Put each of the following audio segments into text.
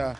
uh,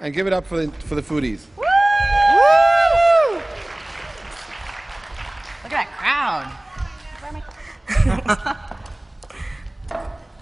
and give it up for the, for the foodies. Look at that crowd.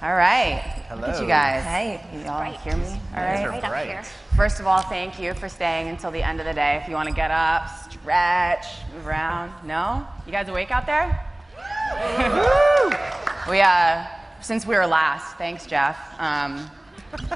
All right. Look at you guys. Hey. You all Right. hear me? All Right right. up here. First of all, thank you for staying until the end of the day. If you want to get up, stretch, move around. No? You guys awake out there? we, uh, since we were last, thanks, Jeff. Um,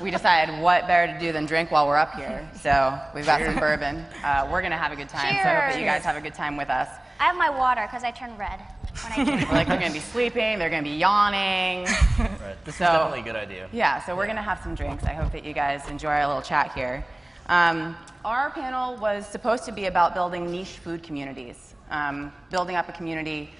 we decided what better to do than drink while we're up here. So we've got some bourbon. Uh, we're gonna have a good time. So I hope that you guys have a good time with us. I have my water because I turn red when I drink. Like they're gonna be sleeping, they're gonna be yawning. Right. This So- is definitely a good idea. Yeah, so we're going to have some drinks. I hope that you guys enjoy our little chat here. Um, our panel was supposed to be about building niche food communities, um, building up a community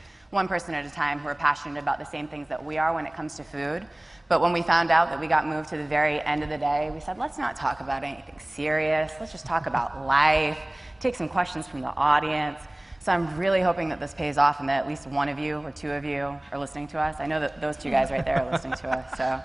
one person at a time who are passionate about the same things that we are when it comes to food. But when we found out that we got moved to the very end of the day, we said, let's not talk about anything serious. Let's just talk about life, take some questions from the audience. So I'm really hoping that this pays off and that at least one of you or two of you are listening to us. I know that those two guys right there are listening to us. So,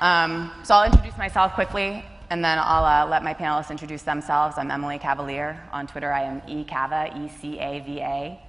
um, so I'll introduce myself quickly and then I'll uh, let my panelists introduce themselves. I'm Emily Cavalier. On Twitter, I am eCava, E C A V A.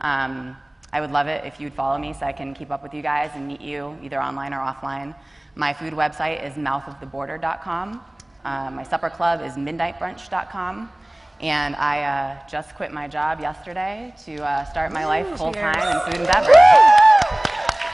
Um, I would love it if you'd follow me so I can keep up with you guys and meet you either online or offline. My food website is mouthoftheborder.com. Uh, my supper club is midnightbrunch.com. And I uh, just quit my job yesterday to uh, start my life full time in food and beverage.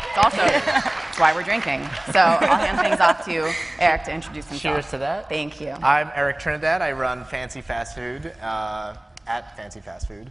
It's also it's why we're drinking. So I'll hand things off to Erik to introduce himself. Cheers to that. Thank you. I'm Erik Trinidad. I run Fancy Fast Food uh, at Fancy Fast Food.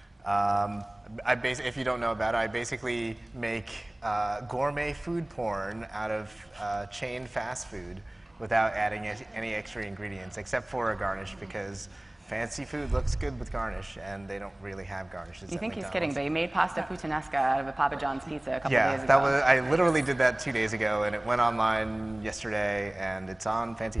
Um, I bas- if you don't know about it, I basically make uh, gourmet food porn out of uh, chain fast food without adding any- extra ingredients, except for a garnish, because fancy food looks good with garnish, and they don't really have garnishes. You think he's McDonald's. kidding, but he made pasta puttanesca out of a Papa John's pizza a couple Yeah, days ago. that was. I literally did that two days ago, and it went online yesterday, and it's on Fancy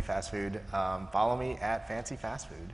Fast Food. Um, follow me at Fancy Fast Food.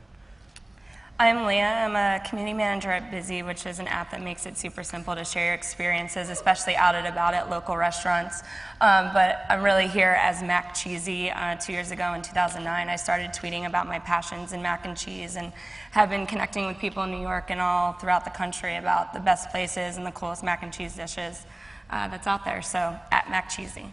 I'm Lea. I'm a community manager at Bizzy, which is an app that makes it super simple to share your experiences, especially out and about at local restaurants. Um, but I'm really here as Mac Cheesy. Uh, two years ago in 2009, I started tweeting about my passions in mac and cheese and have been connecting with people in New York and all throughout the country about the best places and the coolest mac and cheese dishes uh, that's out there. So at Mac Cheesy.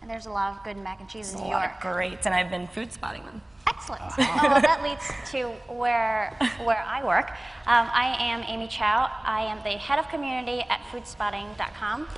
And there's a lot of good mac and cheese in A New lot York. of great, and I've been food spotting them. Excellent. oh, that leads to where where I work. Um, I am Amy Cao. I am the head of community at foodspotting.com.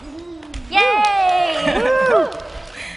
Yay!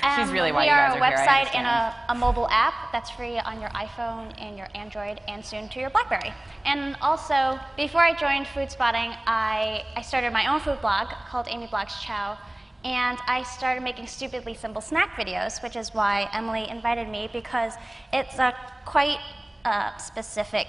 Um, She's really why we you guys are a are here, website and a, a mobile app that's free on your iPhone and your Android and soon to your BlackBerry. And also, before I joined Food Spotting, I, I started my own food blog called Amy Blogs Chow. And I started making stupidly simple snack videos, which is why Emily invited me because it's a quite uh, specific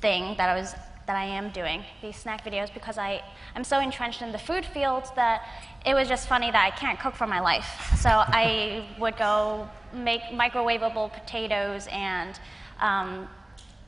thing that I was that I am doing these snack videos because I I'm so entrenched in the food field that it was just funny that I can't cook for my life. So I would go make microwavable potatoes and um,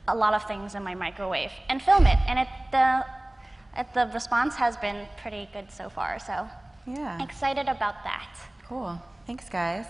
a lot of things in my microwave and film it. And it the it, the response has been pretty good so far. So Yeah. excited about that. Cool. Thanks, guys.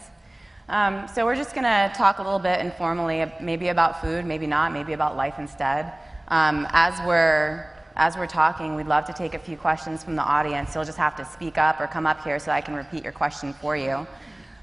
Um, so we're just going to talk a little bit informally, uh, maybe about food, maybe not, maybe about life instead. Um, as we're as we're talking, we'd love to take a few questions from the audience. You'll just have to speak up or come up here so I can repeat your question for you.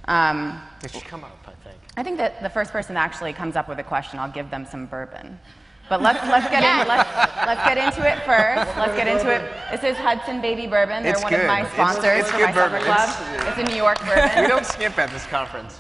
Um, It should come up, I think. I think that the first person that actually comes up with a question, I'll give them some bourbon. But let's, let's, get, in, let's, let's get into it first. Let's get into it. This is Hudson Baby Bourbon. They're It's one good. of my sponsors it's for good my supper club. It's- It's, a New York bourbon. We don't skimp at this conference.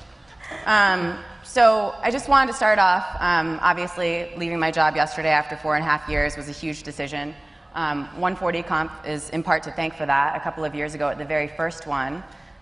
Um, so I just wanted to start off. Um, obviously, leaving my job yesterday after four and a half years was a huge decision. Um, 140 Conf is in part to thank for that. A couple of years ago, at the very first one,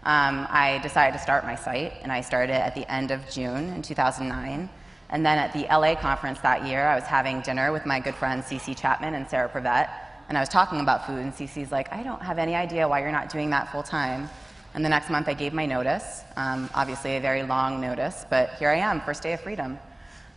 um, I decided to start my site, and I started at the end of June in 2009. And then at the LA conference that year, I was having dinner with my good friends C.C. Chapman and Sarah Prevette, and I was talking about food, and C.C.'s like, I don't have any idea why you're not doing that full time. And the next month, I gave my notice. Um, obviously, a very long notice, but here I am, first day of freedom.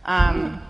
Um,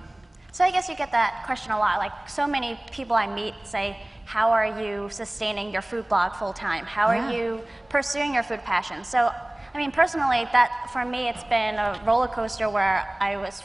So I guess you get that question a lot. Like so many people I meet say, "How are you sustaining your food blog full time? How are Yeah. you pursuing your food passion?" So, I mean, personally, that for me, it's been a roller coaster where I was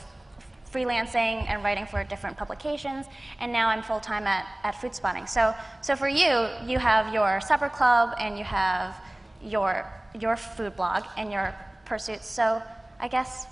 freelancing and writing for different publications, and now I'm full time at, at Food Spotting. So, so for you, you have your supper club and you have your, your food blog and your pursuits. So I guess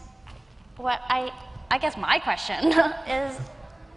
what I, I guess my question is,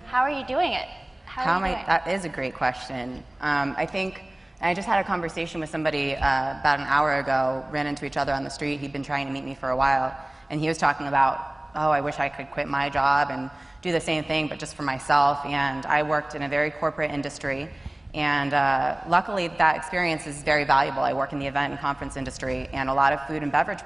how are you doing it? How, How am I? That is a great question. Um, I think I just had a conversation with somebody uh, about an hour ago. Ran into each other on the street. He'd been trying to meet me for a while, and he was talking about, oh, I wish I could quit my job and do the same thing, but just for myself. And I worked in a very corporate industry, and uh, luckily that experience is very valuable. I work in the event and conference industry, and a lot of food and beverage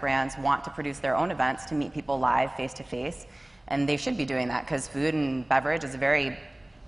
brands want to produce their own events to meet people live, face to face, and they should be doing that because food and beverage is a very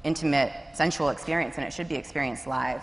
intimate, sensual experience, and it should be experienced live.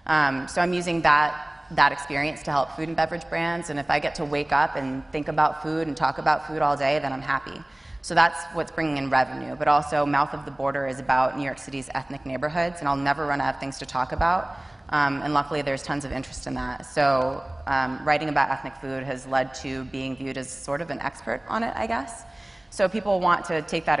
Um, so I'm using that, that experience to help food and beverage brands, and if I get to wake up and think about food and talk about food all day, then I'm happy. So that's what's bringing in revenue. But also, Mouth of the Border is about New York City's ethnic neighborhoods, and I'll never run out of things to talk about. Um, and luckily, there's tons of interest in that. So, um, writing about ethnic food has led to being viewed as sort of an expert on it, I guess. So people want to take that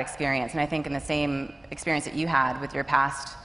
experience, and I think in the same experience that you had with your past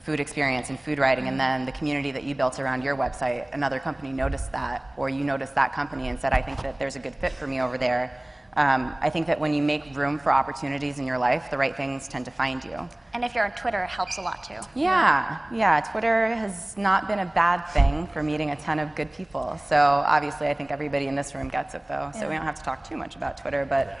food experience and food writing, and then the community that you built around your website, another company noticed that, or you noticed that company and said, I think that there's a good fit for me over there. Um, I think that when you make room for opportunities in your life, the right things tend to find you. and if you're on Twitter, it helps a lot too. Yeah, yeah. Twitter has not been a bad thing for meeting a ton of good people. So obviously, I think everybody in this room gets it, though. So we don't have to talk too much about Twitter, but.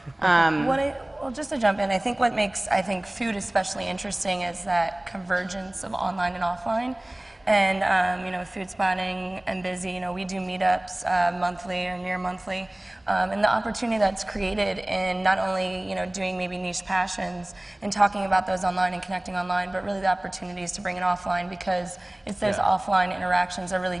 Um, What I, well, just to jump in, I think what makes I think food especially interesting is that convergence of online and offline. And um, you know, food spotting and Bizzy, you know, we do meetups uh, monthly or near monthly, um, and the opportunity that's created in not only you know doing maybe niche passions and talking about those online and connecting online, but really the opportunities to bring it offline because it's those Yeah. offline interactions that really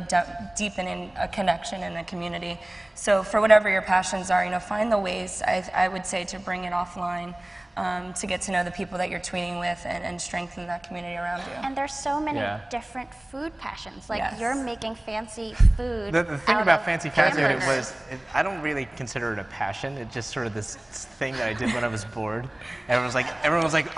de- deepen in a connection in a community. So for whatever your passions are, you know, find the ways I, I would say to bring it offline um, to get to know the people that you're tweeting with and, and strengthen that community around you. And there's so many Yeah. different food passions. Like Yes. you're making fancy food. The, the thing out about of fancy fast food it was it, I don't really consider it a passion. It's just sort of this thing that I did when I was bored. Everyone was like, everyone was like,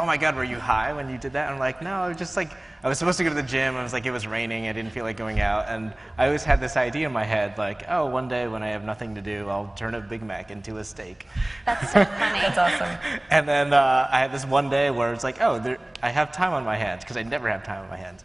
"Oh my God, were you high when you did that?" I'm like, "No, I was just like I was supposed to go to the gym. I was like, it was raining. I didn't feel like going out, and I always had this idea in my head, like, oh, one day when I have nothing to do, I'll turn a Big Mac into a steak. That's so funny. That's awesome. And then uh, I had this one day where it's like, oh, there, I have time on my hands because I never have time on my hands.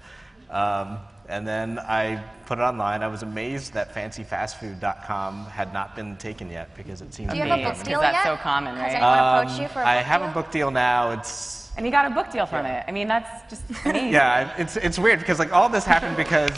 Um, and then I put it online. I was amazed that fancyfastfood.com had not been taken yet because it seemed Do you have a Amazing, book 'cause deal that's yet? so common, Has right? anyone Um, approached you for a book I have deal? a book deal now. It's And he got a book deal from it. I mean, that's just amazing. yeah, it's it's weird because like all this happened because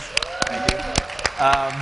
um,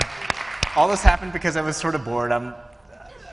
all this happened because I was sort of bored. I'm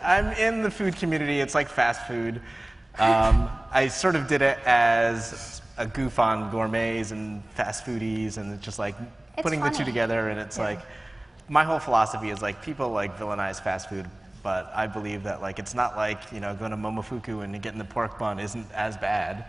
I'm in the food community. It's like fast food. Um, I sort of did it as a goof on gourmets and fast foodies, and just like It's putting the two together. And it's like my whole philosophy is like people like villainize fast food. But I believe that like it's not like you know going to Momofuku and getting the pork bun isn't as bad.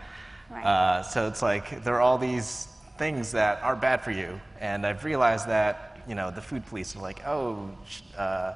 Right. Uh, so it's like there are all these things that are bad for you, and I've realized that you know the food police are like, oh, uh,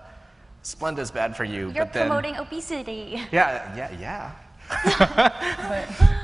Splenda's bad for you, You're but then promoting obesity. yeah, yeah, yeah.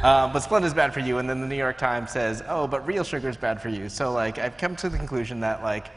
um, but Splenda's bad for you, and then the New York Times says, oh, but real sugar's bad for you. So like I've come to the conclusion that like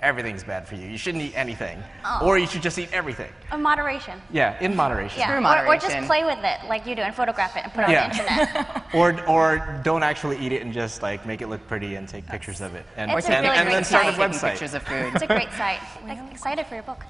everything's bad for you. You shouldn't eat anything, oh. or you should just eat everything. In moderation. Yeah, in moderation. Yeah. Through Or, or just play with it like you do and photograph it and put it Yeah. on the internet. Or, or don't actually eat it and just like make it look pretty and take pictures of it. And, It's a and, really and then great start a site. Taking website. pictures of food. It's a great site. I'm excited for your book.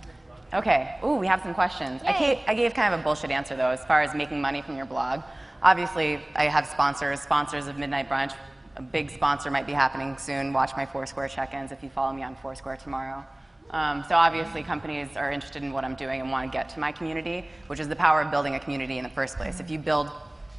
Okay. Ooh, we have some questions. I gave, I gave kind of a bullshit answer though, as far as making money from your blog. Obviously, I have sponsors, sponsors of Midnight Brunch. A big sponsor might be happening soon. Watch my Foursquare check-ins if you follow me on Foursquare tomorrow. Um, so obviously, companies are interested in what I'm doing and want to get to my community, which is the power of building a community in the first place. If you build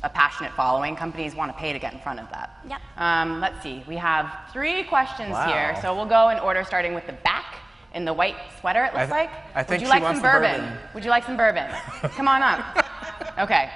a passionate following, companies want to pay to get in front of that. Yep. Um, let's see. We have three questions Wow. here, so we'll go in order, starting with the back in the white sweater. It looks th- like. I think Would you she like wants some bourbon? bourbon. Would you like some bourbon? Come on up. Okay.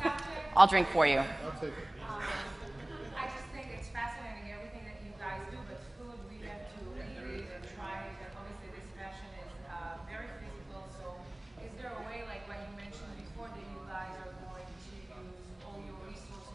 I'll drink for you. I just think it's fascinating everything that you guys do, but food we have to eat it and try it, and obviously this passion is uh, very physical. So, is there a way, like what you mentioned before, that you guys are going to use all your resources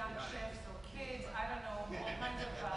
young chefs or kids, I don't know, all kinds of uh,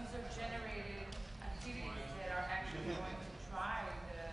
user-generated activities that are actually going to drive the,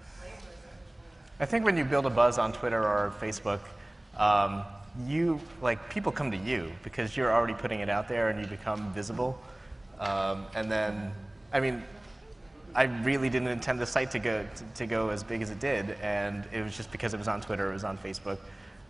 the flavors of the food. I think when you build a buzz on Twitter or Facebook, um, you like people come to you because you're already putting it out there and you become visible. Um, and then, I mean, I really didn't intend the site to go to, to go as big as it did, and it was just because it was on Twitter, it was on Facebook.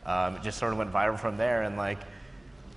Um, it just sort of went viral from there, and like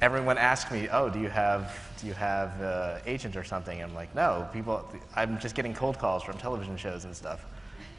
everyone asked me, "Oh, do you have do you have uh, agent or something?" I'm like, "No, people. I'm just getting cold calls from television shows and stuff."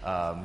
Um,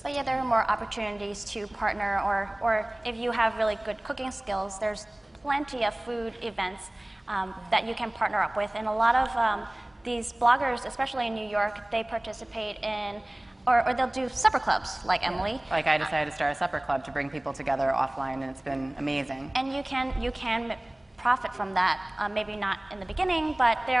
But yeah, there are more opportunities to partner, or, or if you have really good cooking skills, there's plenty of food events um, that you can partner up with. And a lot of um, these bloggers, especially in New York, they participate in, or, or they'll do supper clubs, like Emily. Like I decided to start a supper club to bring people together offline, and it's been amazing. And you can, you can profit from that. Uh, maybe not in the beginning, but there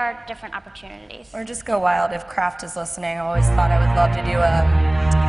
are different opportunities. Or just go wild if Kraft is listening. I always thought I would love to do a,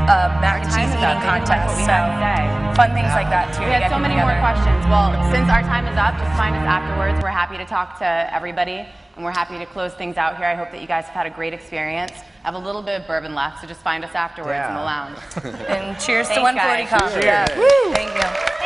a mac and cheese is eating up. They didn't like contest. so had to say. fun things like that too. We to had so people many more questions. Well, since our time is up, just find us afterwards. We're happy to talk to everybody, and we're happy to close things out here. I hope that you guys have had a great experience. I have a little bit of bourbon left, so just find us afterwards in the lounge. And cheers to 140 guys. Comedy. Yeah. Thank you.